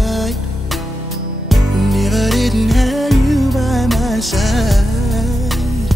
right. Never didn't have you by my side.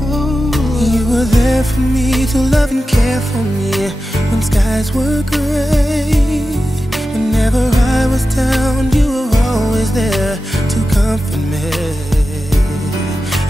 Oh, you were there for me to love and care for me when skies were gray. Whenever I was down, you were always there to comfort me.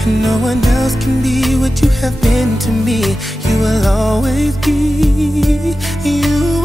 And no one else can be what you have been to me. You will always be, you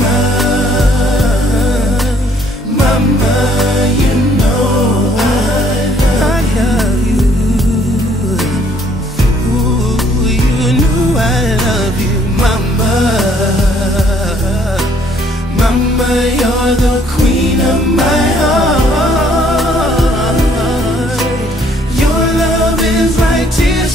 Mama,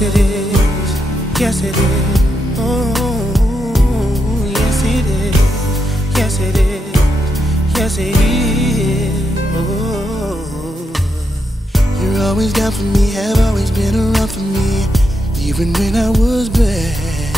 Yes, it is. Yes, it is. Oh, yes, it is. Yes, it is. Yes, it is. Oh, you're always down for me, have always been around for me, even when I was bad.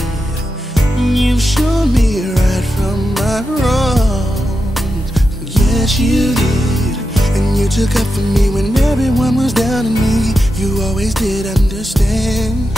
You've shown me right from my wrongs. Yes, you did. And you took up for me when everyone was down on me. You always did understand.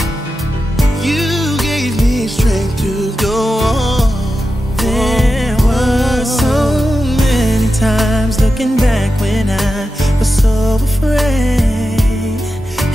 You gave me strength to go on. There were so many times looking back when I was so afraid.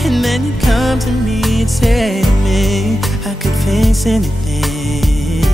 And then you come to me and say to me, I could face anything.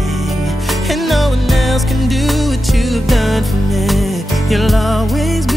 And no one else can do what you've done for me. You'll always be,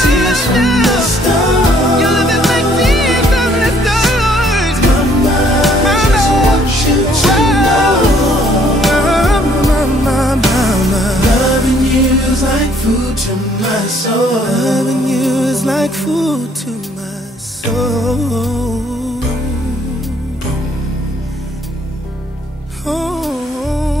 Oh,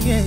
yeah.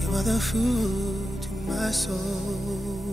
You are the food to my soul.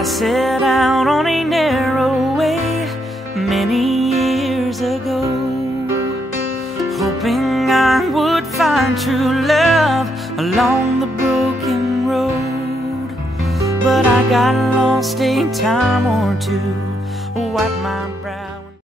I set out on a narrow way many years ago, hoping I would find true love along the broken road. But I got lost a time or two, wiped my brow.